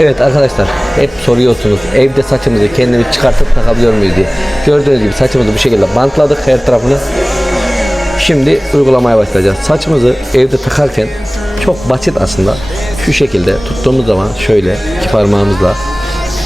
Evet arkadaşlar hep soruyorsunuz evde saçımızı kendimiz çıkartıp takabiliyor muyuz diye. Gördüğünüz gibi saçımızı bu şekilde bantladık her tarafını. Şimdi uygulamaya başlayacağız. Saçımızı evde takarken çok basit aslında. Şu şekilde tuttuğumuz zaman şöyle iki parmağımızla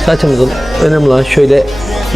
saçımızın önemli olan şöyle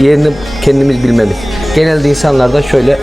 yerini kendimiz bilmemiz. Genelde insanlarda şöyle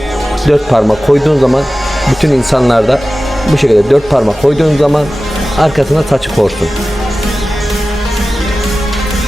dört parmak koyduğun zaman bütün insanlarda bu şekilde dört parmak koyduğun zaman arkasına saçı korsun.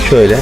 Şöyle.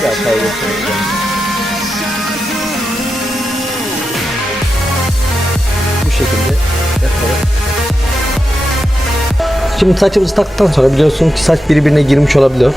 Biraz daha göstereceğim. Bu şekilde yapalım. Şimdi saçımızı taktıktan sonra biliyorsun ki saç birbirine girmiş olabiliyor.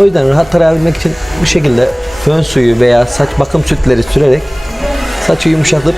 O yüzden rahat tarayabilmek için bu şekilde fön suyu veya saç bakım sütleri sürerek saçı yumuşatıp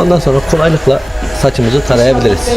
ondan sonra kolaylıkla saçımızı tarayabiliriz.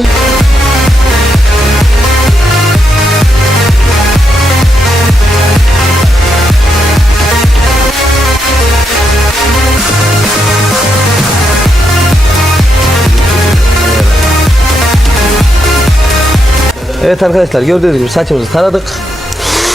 Evet arkadaşlar gördüğünüz gibi saçımızı taradık.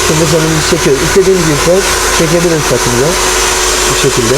Şimdi sonumuzu çekiyoruz. İstediğimiz gibi çekebiliriz saçımıza. Bu şekilde.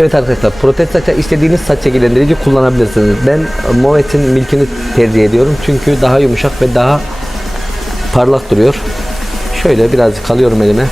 Evet arkadaşlar protez saça istediğiniz saç şekillendirici kullanabilirsiniz. Ben Movet'in milkini tercih ediyorum. Çünkü daha yumuşak ve daha parlak duruyor. Şöyle birazcık alıyorum elime.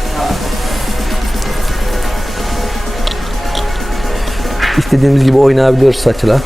İstediğimiz gibi oynayabiliyoruz saçla.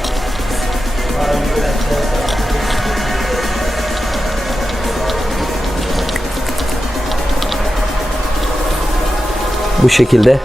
Bu şekilde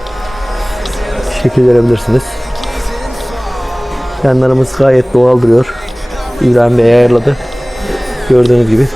şekil verebilirsiniz. Yanlarımız gayet doğal duruyor. İbrahim Bey ayarladı. Gördüğünüz gibi.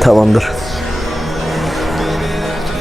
Tamamdır.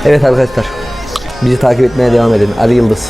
Evet arkadaşlar. Bizi takip etmeye devam edin. Ali Yıldız.